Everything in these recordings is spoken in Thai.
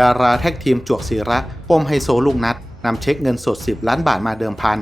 ดาราแท็กทีมจวกศิระปมไฮโซลูกนัดนำเช็คเงินสด 10 ล้านบาทมาเดิมพัน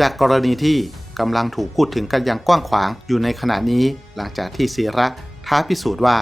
จากกรณีที่กำลังถูกพูดถึงกันอย่างกว้างขวางอยู่ในขณะนี้ หลังจากที่ศิระท้าพิสูจน์ว่า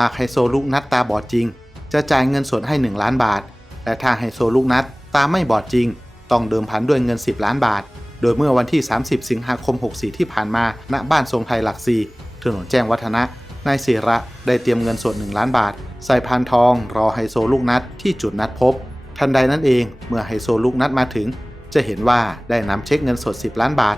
หากไฮโซลูกนัดตาบอดจริง จะจ่ายเงินสดให้ 1 ล้านบาทแต่ถ้าไฮโซลูกนัดตาไม่บอดจริง ต้องเดิมพันด้วยเงิน 10 ล้านบาท โดยเมื่อวันที่ 30 สิงหาคม 64 ที่ผ่านมาณบ้านทรงไทยหลักสี่ถนนแจ้งวัฒนะ นายศิระได้เตรียมเงินสด1ล้านบาท ใส่พานทองรอไฮโซลูกนัดที่จุดนัดพบ ทันใดนั้นเองเมื่อไฮโซลูกนัดมาถึง จะเห็นว่าได้นำเช็คเงินสด 10 ล้านบาท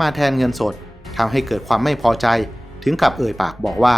มาแทนเงินสดทำให้เกิดความไม่พอใจ ถึงกับเอ่ยปากบอกว่า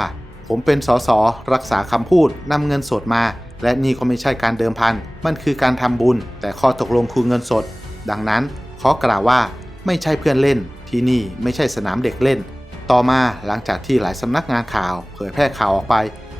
ผมเป็นสสรักษาคำพูดนำเงินสดมา และนี่ก็ไม่ใช่การเดิมพัน มันคือการทำบุญ แต่ข้อตกลงคือเงินสด ดังนั้นขอกล่าวว่าไม่ใช่เพื่อนเล่นที่นี่ไม่ใช่สนามเด็กเล่น ต่อมาหลังจากที่หลายสำนักงานข่าวเผยแพร่ข่าวออกไป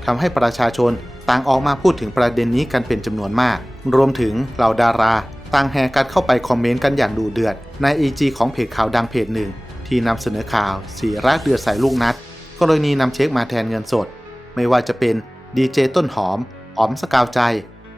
ทำให้ประชาชนต่างออกมาพูดถึงประเด็นนี้กันเป็นจำนวนมาก รวมถึงเหล่าดาราต่างแห่กันเข้าไปคอมเมนต์กันอย่างดูเดือด ใน EG ของเพจข่าวดังเพจหนึ่ง ที่นำเสนอข่าวสีรักเดือดใส่ลูกนัด กรณีนำเช็คมาแทนเงินสด ไม่ว่าจะเป็นดีเจต้นหอมอ๋อมสกาวใจ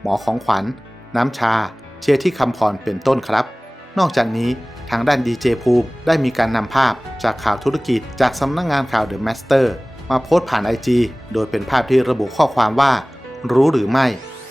หมอของขวัญ น้ำชา เชียร์ที่คำพรเป็นต้นครับ นอกจากนี้ทางด้านดีเจภูมิได้มีการนำภาพจากข่าวธุรกิจจากสำนักงงานข่าว The Master มาโพสต์ผ่าน IG โดยเป็นภาพที่ระบุข้อความว่า รู้หรือไม่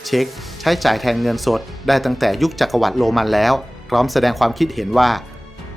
เช็ค ใช้จ่ายแทนเงินสด ได้ตั้งแต่ยุคจักรวรรดิโรมันแล้ว พร้อมแสดงความคิดเห็นว่า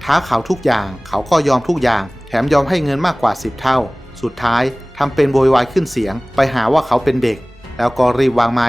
ท้าเขาทุกอย่างเขาก็ยอมทุกอย่าง แถมยอมให้เงินมากกว่า 10 เท่า สุดท้ายทำเป็นโวยวายขึ้นเสียง ไปหาว่าเขาเป็นเด็ก แล้วก็รีบวางไม้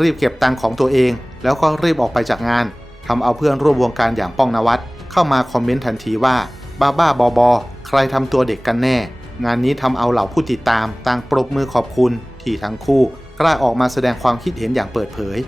รีบเก็บตังค์ของตัวเอง แล้วก็รีบออกไปจากงาน ทำเอาเพื่อนร่วมวงการอย่างป้องนวัดเข้ามาคอมเมนต์ทันทีว่า บ้าบ้าบอบอใครทำตัวเด็กกันแน่ งานนี้ทำเอาเหล่าผู้ติดตามต่างปรบมือขอบคุณ ที่ทั้งคู่กล้าออกมาแสดงความคิดเห็นอย่างเปิดเผย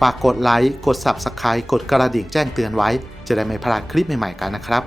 ฝากกดไลค์กด Subscribe กดกระดิ่งแจ้งเตือนไว้ จะได้ไม่พลาดคลิปใหม่ๆกันนะครับ